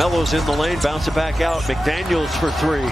Melo's in the lane, bounce it back out. McDaniels for three.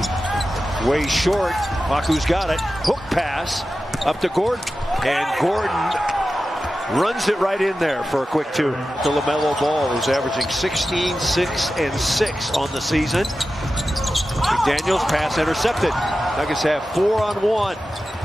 Way short. Facu's got it. Hook pass up to Gordon. And Gordon runs it right in there for a quick two. The LaMelo Ball is averaging 16, 6, and 6 on the season. McDaniels pass intercepted. Nuggets have four on one.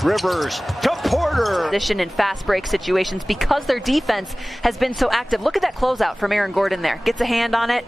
Rivers to Porter. Position in fast break situations because their defense has been so active. Look at that closeout from Aaron Gordon there. Gets a hand on it.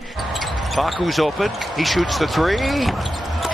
Facu's open. He shoots the three.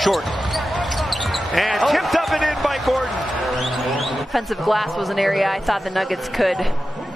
Short. And oh. tipped up and in by Gordon. Offensive glass was an area I thought the Nuggets could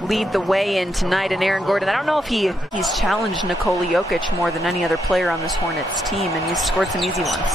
lead the way in tonight. And Aaron Gordon, I don't know if he he's challenged Nikola Jokic more than any other player on this Hornets team, and he's scored some easy ones.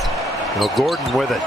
No, Gordon with it.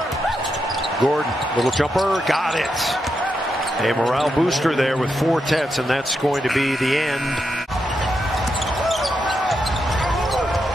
Gordon, little jumper, got it. A morale booster there with four tenths, and that's going to be the end.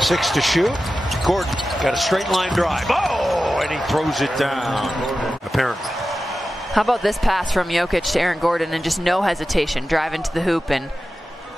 Six to shoot. Gordon got a straight line drive. Oh, and he throws it down, apparently. How about this pass from Jokic to Aaron Gordon and just no hesitation, driving to the hoop. And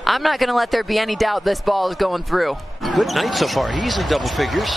I'm not going to let there be any doubt this ball is going through. Good night so far. He's in double figures.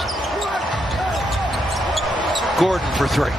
Gordon for three.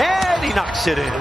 And he knocks it in.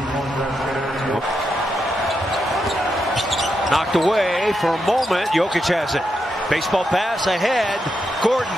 Knocked away for a moment. Jokic has it. Baseball pass ahead. Gordon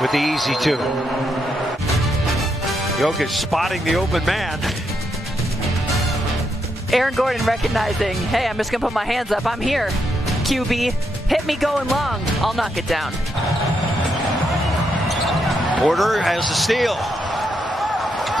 with the easy two. Jokic spotting the open man. Aaron Gordon recognizing, hey, I'm just going to put my hands up. I'm here. QB, hit me going long. I'll knock it down. Porter has the steal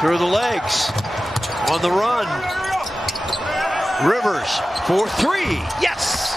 through the legs on the run. Rivers for three. Yes.